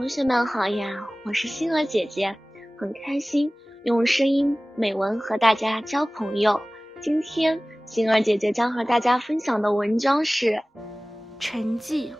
同学们好呀，我是星儿姐姐，很开心用声音美文和大家交朋友。今天星儿姐姐将和大家分享的文章是成绩。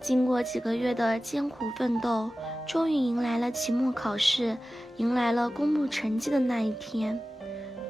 经过几个月的艰苦奋斗，终于迎来了期末考试，迎来了公布成绩的那一天。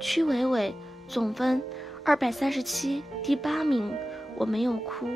曲伟伟总分二百三十七，第八名。我没有哭，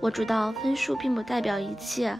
我知道分数并不代表一切。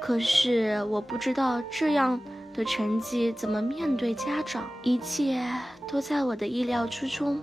可是我不知道这样的成绩怎么面对家长，一切都在我的意料之中。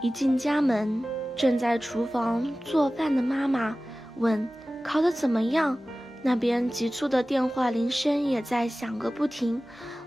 一进家门，正在厨房做饭的妈妈问：“考得怎么样？”那边急促的电话铃声也在响个不停。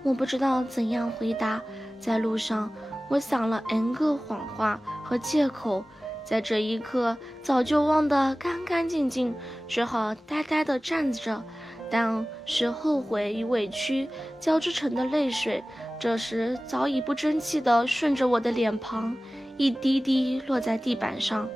我不知道怎样回答。在路上，我想了 n 个谎话和借口，在这一刻早就忘得干干净净，只好呆呆地站着。但是后悔与委屈交织成的泪水，这时早已不争气地顺着我的脸庞，一滴滴落在地板上。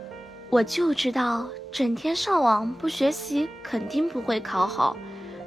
我就知道，整天上网不学习，肯定不会考好。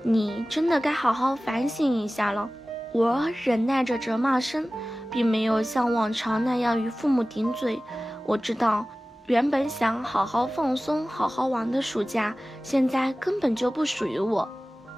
你真的该好好反省一下了。我忍耐着责骂声，并没有像往常那样与父母顶嘴。我知道，原本想好好放松、好好玩的暑假，现在根本就不属于我。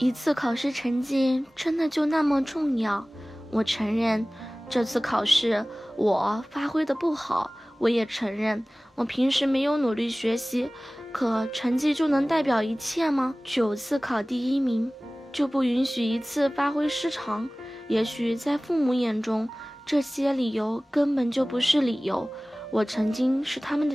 一次考试成绩真的就那么重要？我承认，这次考试我发挥的不好。我也承认，我平时没有努力学习。可成绩就能代表一切吗？九次考第一名，就不允许一次发挥失常？也许在父母眼中，这些理由根本就不是理由。我曾经是他们的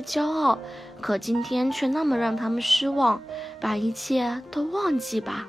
骄傲，可今天却那么让他们失望。把一切都忘记吧。